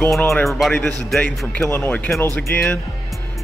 going on, everybody? This is Dayton from Killinois Kennels again.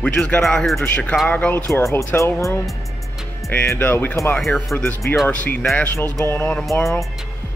We just got out here to Chicago to our hotel room, and uh, we come out here for this BRC Nationals going on tomorrow.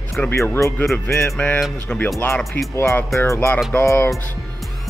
It's going to be a real good event, man. There's going to be a lot of people out there, a lot of dogs.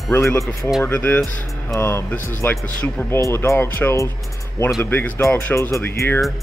Really looking forward to this. Um, this is like the Super Bowl of dog shows, one of the biggest dog shows of the year.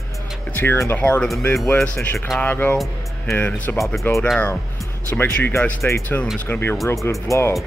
It's here in the heart of the Midwest in Chicago, and it's about to go down. So make sure you guys stay tuned. It's going to be a real good vlog.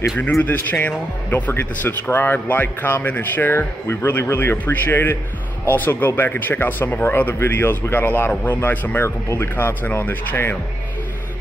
If you're new to this channel, don't forget to subscribe, like, comment, and share. We really, really appreciate it. Also, go back and check out some of our other videos. We got a lot of real nice American Bully content on this channel.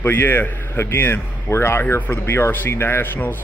But yeah, again, we're out here for the BRC Nationals.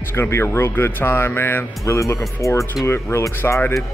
It's going to be a real good time, man. Really looking forward to it. Real excited.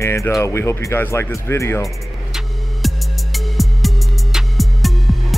And uh, we hope you guys like this video.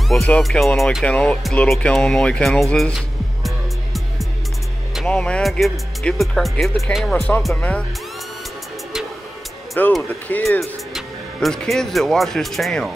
What's up, Killinois Kennel, little Killinois Kennels is? Come on, man. Give give the give the camera something, man. Dude, the kids, there's kids that watch this channel.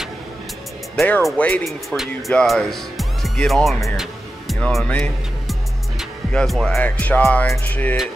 They are waiting for you guys to get on here. You know what I mean? You guys want to act shy and shit,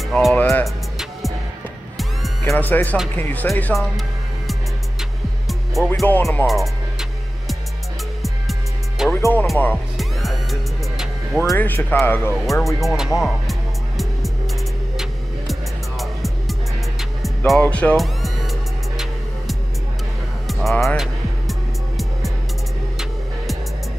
and all that. Can I say something? Can you say something? Where we going tomorrow? Where are we going tomorrow? We're in Chicago. Where are we going tomorrow? Dog show. Alright.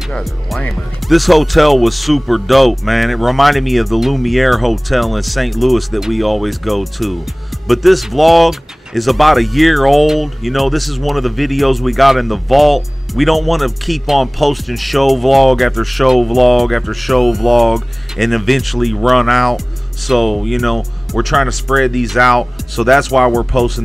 You guys are lamers. This hotel was super dope, man. It reminded me of the Lumiere Hotel in St. Louis that we always go to. But this vlog is about a year old. You know, this is one of the videos we got in the vault we don't want to keep on posting show vlog after show vlog after show vlog and eventually run out. So you know we're trying to spread these out. So that's why we're posting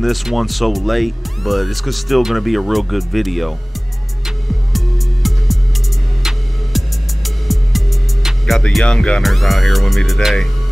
this one so late but it's still going to be a real good video. Got the young gunners out here with me today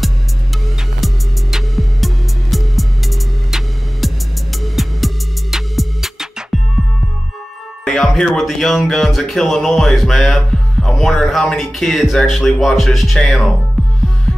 I'm here with the young guns of Killinois, man. I'm wondering how many kids actually watch this channel.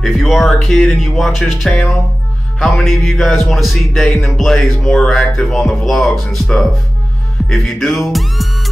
If you are a kid and you watch this channel, how many of you guys want to see Dayton and Blaze more active on the vlogs and stuff? If you do,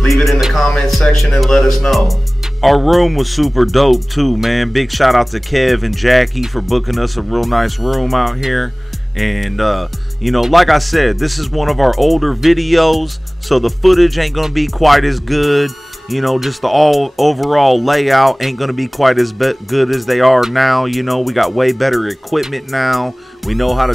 leave it in the comment section and let us know. Our room was super dope too, man. Big shout out to Kev and Jackie for booking us a real nice room out here. And, uh, you know, like I said, this is one of our older videos, so the footage ain't to be quite as good. You know, just the all overall layout ain't to be quite as good as they are now. You know, we got way better equipment now. We know how to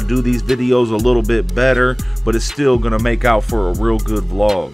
do these videos a little bit better, but it's still to make out for a real good vlog.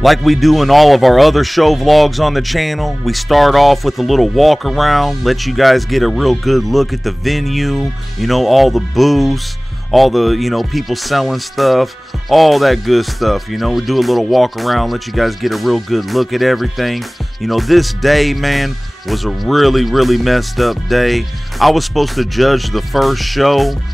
Like we do in all of our other show vlogs on the channel, we start off with a little walk around, let you guys get a real good look at the venue, you know, all the booths, all the, you know, people selling stuff, all that good stuff. You know, we do a little walk around, let you guys get a real good look at everything. You know, this day, man, was a really, really messed up day. I was supposed to judge the first show.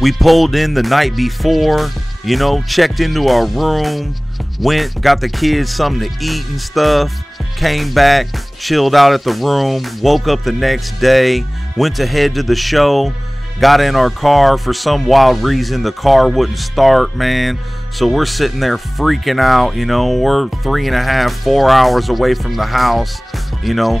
We pulled in the night before, you know, checked into our room went got the kids something to eat and stuff came back chilled out at the room woke up the next day went to head to the show got in our car. For some wild reason the car wouldn't start man. So we're sitting there freaking out you know. We're three and a half four hours away from the house you know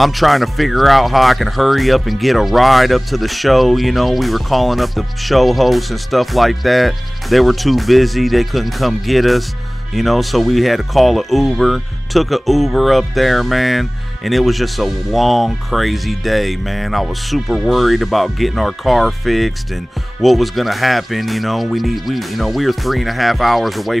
i'm trying to figure out how i can hurry up and get a ride up to the show you know. We were calling up the show hosts and stuff like that. They were too busy. They couldn't come get us you know so we had to call a uber. Took a uber up there man and it was just a long crazy day man. I was super worried about getting our car fixed and what was gonna happen you know. We need we you know we were three and a half hours away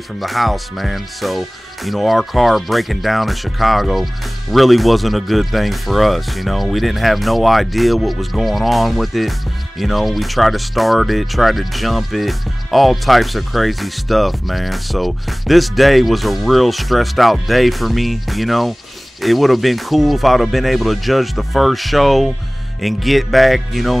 from the house man so you know our car breaking down in chicago really wasn't a good thing for us you know we didn't have no idea what was going on with it you know we tried to start it tried to jump it all types of crazy stuff man so this day was a real stressed out day for me you know it would have been cool if i'd have been able to judge the first show and get back, you know,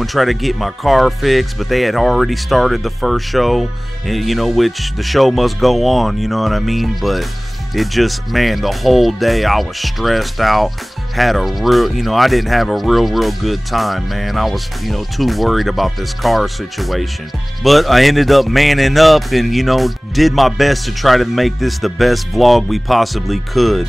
and try to get my car fixed. But they had already started the first show, and you know, which the show must go on, you know what I mean? But it just, man, the whole day I was stressed out. Had a real, you know, I didn't have a real, real good time, man. I was, you know, too worried about this car situation. But I ended up manning up and, you know, did my best to try to make this the best vlog we possibly could,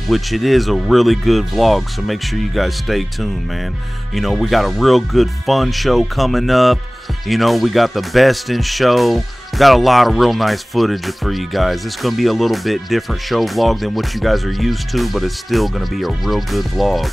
which it is a really good vlog. So make sure you guys stay tuned, man. You know, we got a real good fun show coming up. You know, we got the best in show. Got a lot of real nice footage for you guys. It's going to be a little bit different show vlog than what you guys are used to, but it's still going to be a real good vlog.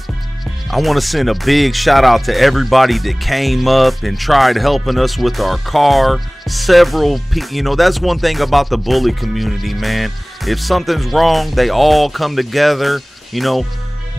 I want to send a big shout out to everybody that came up and tried helping us with our car. Several people, you know, that's one thing about the bully community, man. If something's wrong, they all come together. You know,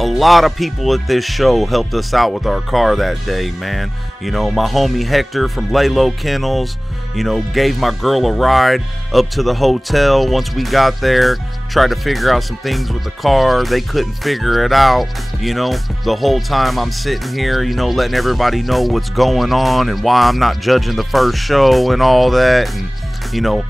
a lot of people at this show helped us out with our car that day, man. You know, my homie Hector from Laylo Kennels, you know, gave my girl a ride up to the hotel once we got there, tried to figure out some things with the car. They couldn't figure it out, you know. The whole time I'm sitting here, you know, letting everybody know what's going on and why I'm not judging the first show and all that. And, you know,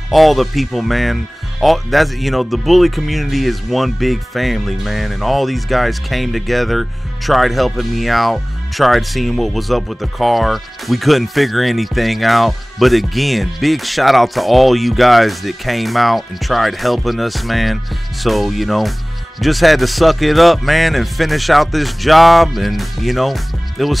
all the people, man all that's you know the bully community is one big family man and all these guys came together tried helping me out tried seeing what was up with the car. We couldn't figure anything out. But again big shout out to all you guys that came out and tried helping us man. So you know just had to suck it up man and finish out this job. And you know it was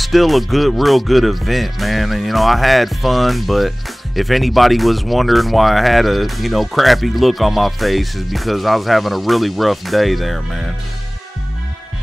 still a good real good event man. And you know i had fun but if anybody was wondering why I had a, you know, crappy look on my face is because I was having a really rough day there, man.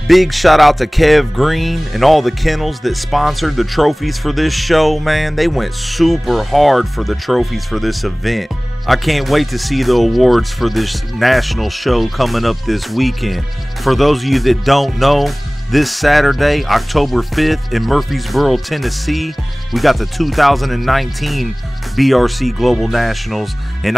Big shout out to Kev Green and all the kennels that sponsored the trophies for this show, man. They went super hard for the trophies for this event. I can't wait to see the awards for this national show coming up this weekend. For those of you that don't know, this Saturday, October 5th, in Murfreesboro, Tennessee, we got the 2019 BRC Global Nationals, and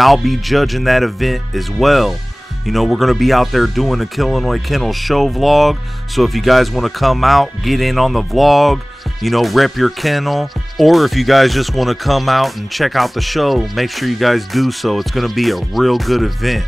I'll be judging that event as well. You know, we're going to be out there doing a Killinois Kennel show vlog. So if you guys want to come out, get in on the vlog, you know, rep your kennel. Or if you guys just want to come out and check out the show, make sure you guys do so. It's going to be a real good event.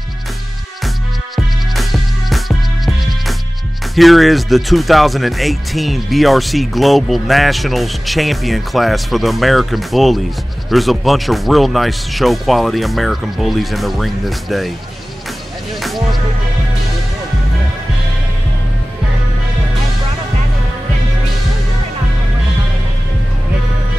Here is the 2018 BRC Global Nationals Champion class for the American Bullies. There's a bunch of real nice show quality American Bullies in the ring this day.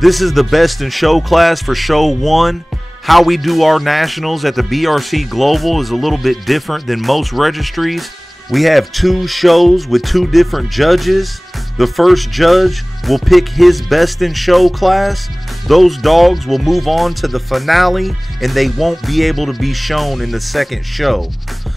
This is the best in show class for show one. How we do our nationals at the BRC Global is a little bit different than most registries. We have two shows with two different judges. The first judge will pick his best in show class. Those dogs will move on to the finale and they won't be able to be shown in the second show.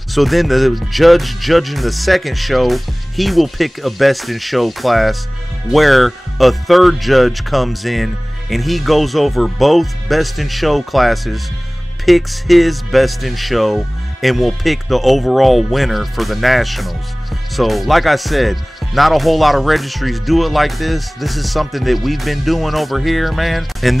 So then the judge judging the second show, he will pick a best in show class where a third judge comes in and he goes over both best in show classes, picks his best in show, and will pick the overall winner for the nationals. So, like I said, not a whole lot of registries do it like this. This is something that we've been doing over here, man. And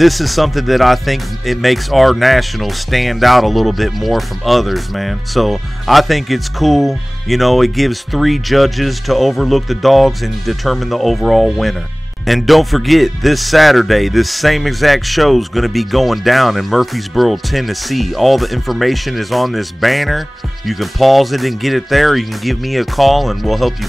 this is something that I think it makes our nationals stand out a little bit more from others, man. So I think it's cool. You know, it gives three judges to overlook the dogs and determine the overall winner. And don't forget, this Saturday, this same exact show is going to be going down in Murfreesboro, Tennessee. All the information is on this banner. You can pause it and get it there. You can give me a call and we'll help you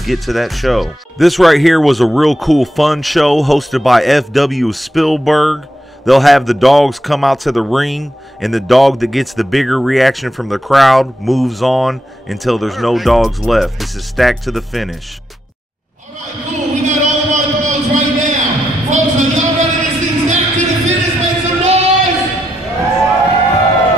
get to that show. This right here was a real cool, fun show hosted by F.W. Spielberg. They'll have the dogs come out to the ring, and the dog that gets the bigger reaction from the crowd moves on until there's no dogs left. This is stacked to the finish.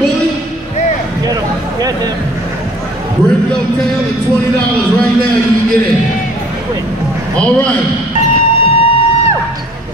American Bully, Get him. Get him. bring your tail at $20 right now. You can get it. Quick. All right.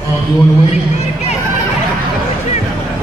Oh, you want to wait?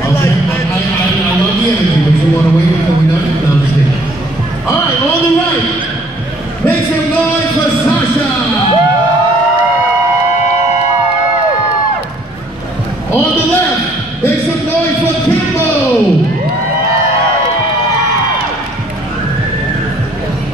Okay. I, I, I, I love the energy, but you want to wait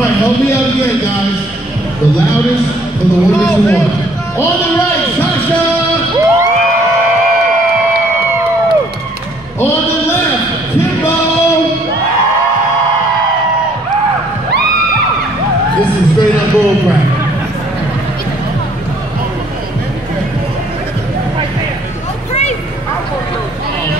All right, help me out again, guys. The loudest for the one that you want. On the right, Sasha.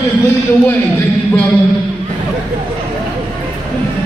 Home Wrecker's leading the way. Thank you, brother.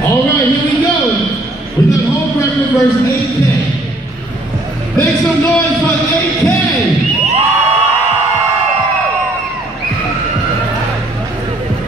All right, here we go. We got Home Wrecker versus 8K. Make some noise for 8K.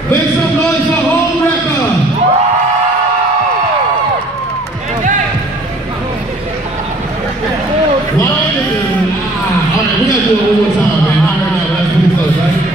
Make some noise for Home Wrecker. Why did ah, All right, we gotta do it one more time, man. I heard that. That's pretty close, right?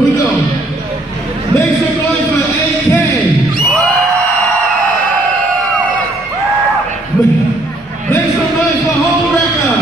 Here we go. Make some noise for AK. Make some noise for Home Wrecker.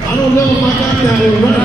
I don't know if I got that one right.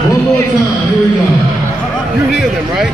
man. One more time. Here we go. You hear them, right?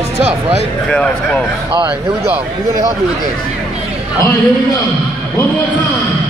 It's tough, right? Yeah, that was close. All right, here we go. You're gonna help me with this. All right, here we go. One more time.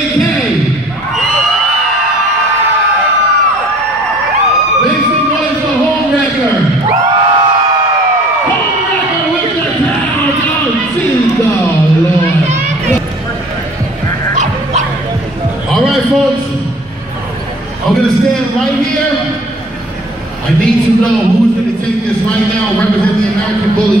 Need to know who's going to take this right now, represent the American Bully.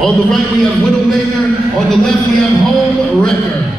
On the right, we have Widowmaker. On the left, we have Home Wrecker.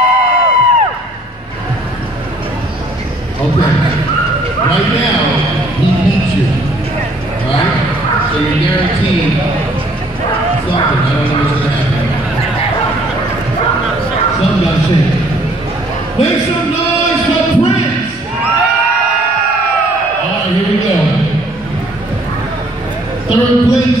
Third place,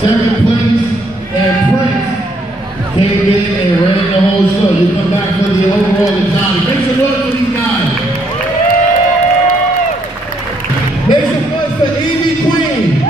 second place, and Prince came in and ran the whole show. You come back for the overall and Johnny. Make some noise for these guys. Make some noise for Evie Queen.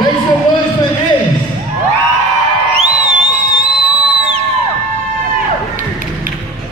Make some noise for Ace.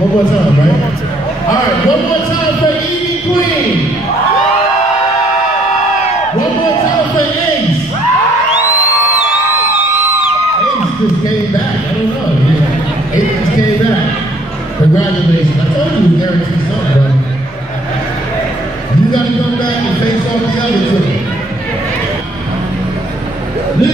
One more time, right?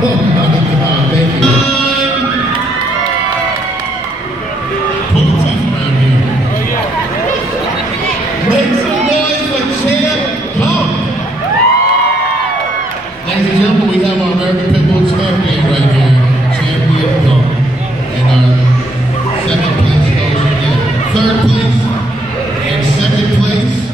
bomba di trave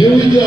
Here we go.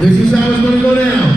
This is how it's going to go down.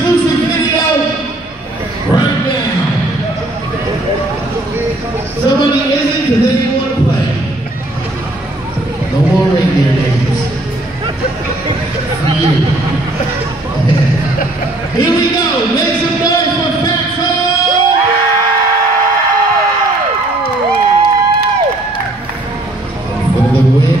for the win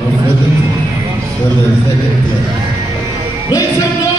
of for the, for the second place. Make some noise!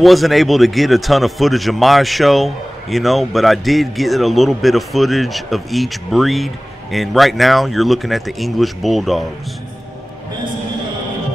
wasn't able to get a ton of footage of my show, you know, but I did get a little bit of footage of each breed. And right now, you're looking at the English Bulldogs.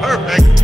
Perfect.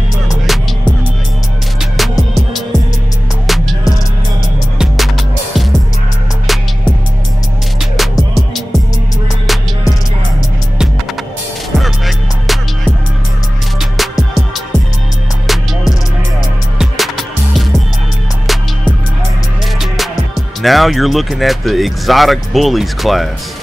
Now you're looking at the exotic bullies class.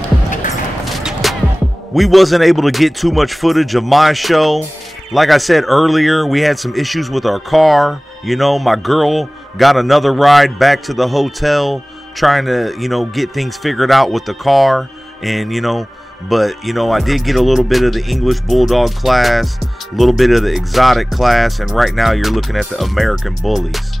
We wasn't able to get too much footage of my show. Like i said earlier we had some issues with our car. You know my girl got another ride back to the hotel trying to you know get things figured out with the car. And you know but you know i did get a little bit of the english bulldog class a little bit of the exotic class. And right now you're looking at the american bullies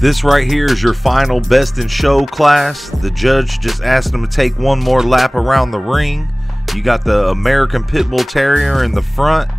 this right here is your final best in show class. The judge just asked them to take one more lap around the ring. You got the American Pit Bull Terrier in the front.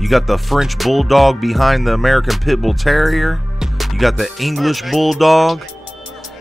You got the French Bulldog behind the American Pit Bull Terrier. You got the English Bulldog.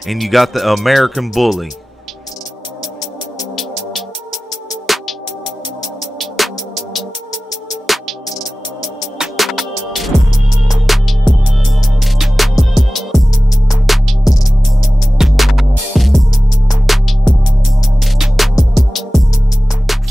And you got the American Bully.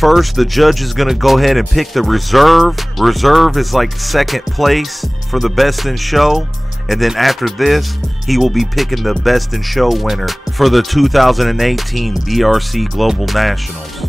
First, the judge is going to go ahead and pick the reserve. Reserve is like second place for the best in show. And then after this, he will be picking the best in show winner for the 2018 BRC Global Nationals.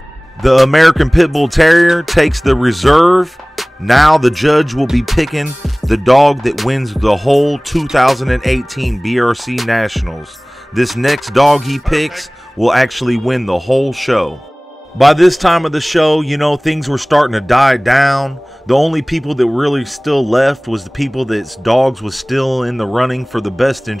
The American Pit Bull Terrier takes the reserve. Now the judge will be picking the dog that wins the whole 2018 BRC Nationals. This next dog he picks will actually win the whole show. By this time of the show, you know, things were starting to die down. The only people that really still left was the people that's dogs was still in the running for the best in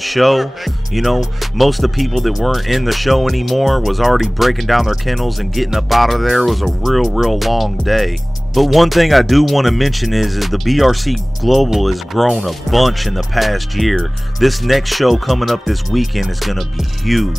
show. You know, most of the people that weren't in the show anymore was already breaking down their kennels and getting up out of there it was a real, real long day. But one thing I do want to mention is, is the BRC Global has grown a bunch in the past year. This next show coming up this weekend is going to be huge.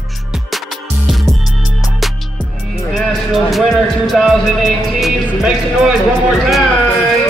Nationals winner 2018. Make some noise one more time.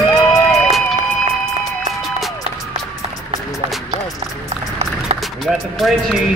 We got the Frenchie,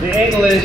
the English,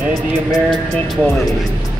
and the American Bully.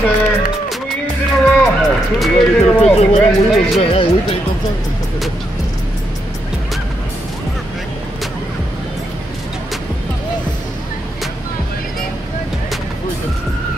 Bowser. Two years in a row. Two years in a row. Congratulations. Hey, we think I'm something.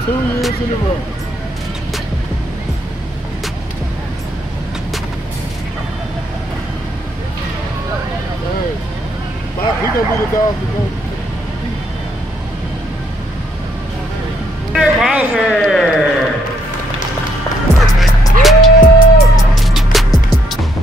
Two years in a row. Hey, Bob, he gonna be the dog that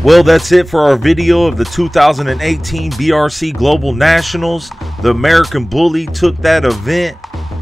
Well, that's it for our video of the 2018 BRC Global Nationals. The American Bully took that event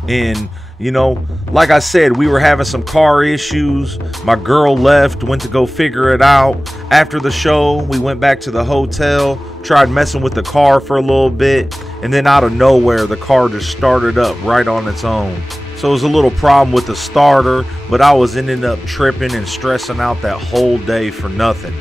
and you know, like I said, we were having some car issues. My girl left, went to go figure it out. After the show, we went back to the hotel, tried messing with the car for a little bit, and then out of nowhere, the car just started up right on its own. So it was a little problem with the starter, but I was ending up tripping and stressing out that whole day for nothing.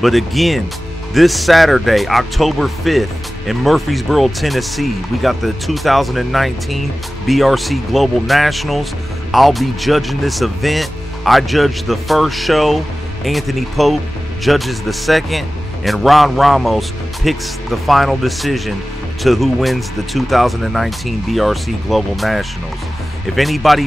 But again, this Saturday, October 5th, in Murfreesboro, Tennessee, we got the 2019 BRC Global Nationals. I'll be judging this event. I judged the first show, Anthony Pope judges the second, and Ron Ramos picks the final decision to who wins the 2019 BRC Global Nationals. If anybody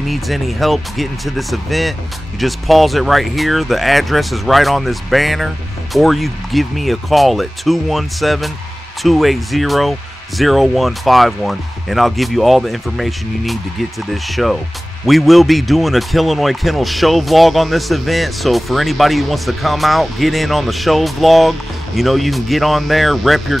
needs any help getting to this event, you just pause it right here. The address is right on this banner, or you give me a call at 217 280 0151 and I'll give you all the information you need to get to this show. We will be doing a Killinois Kennel show vlog on this event, so for anybody who wants to come out, get in on the show vlog, you know, you can get on there, rep your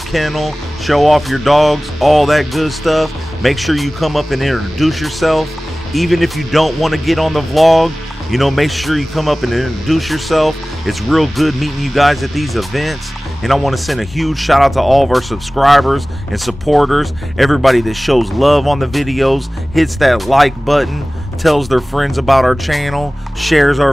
kennel, show off your dogs, all that good stuff. Make sure you come up and introduce yourself. Even if you don't want to get on the vlog, you know, make sure you come up and introduce yourself. It's real good meeting you guys at these events. And I want to send a huge shout out to all of our subscribers and supporters, everybody that shows love on the videos, hits that like button, tells their friends about our channel, shares our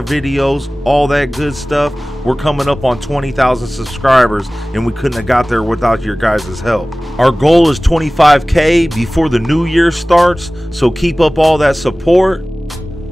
videos, all that good stuff. We're coming up on 20,000 subscribers and we couldn't have got there without your guys' help. Our goal is 25K before the new year starts, so keep up all that support.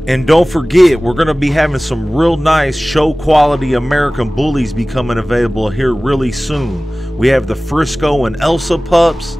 And don't forget, we're going to be having some real nice show quality American bullies becoming available here really soon. We have the Frisco and Elsa pups,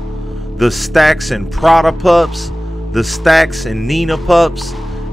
the Stacks and Prada pups, the Stacks and Nina pups,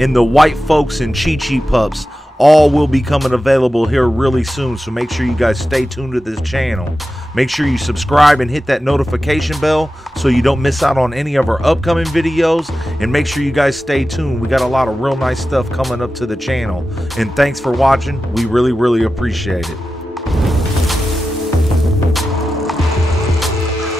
and the White Folks and Chi Chi pups. All will be coming available here really soon, so make sure you guys stay tuned to this channel. Make sure you subscribe and hit that notification bell so you don't miss out on any of our upcoming videos. And make sure you guys stay tuned. We got a lot of real nice stuff coming up to the channel. And thanks for watching. We really, really appreciate it.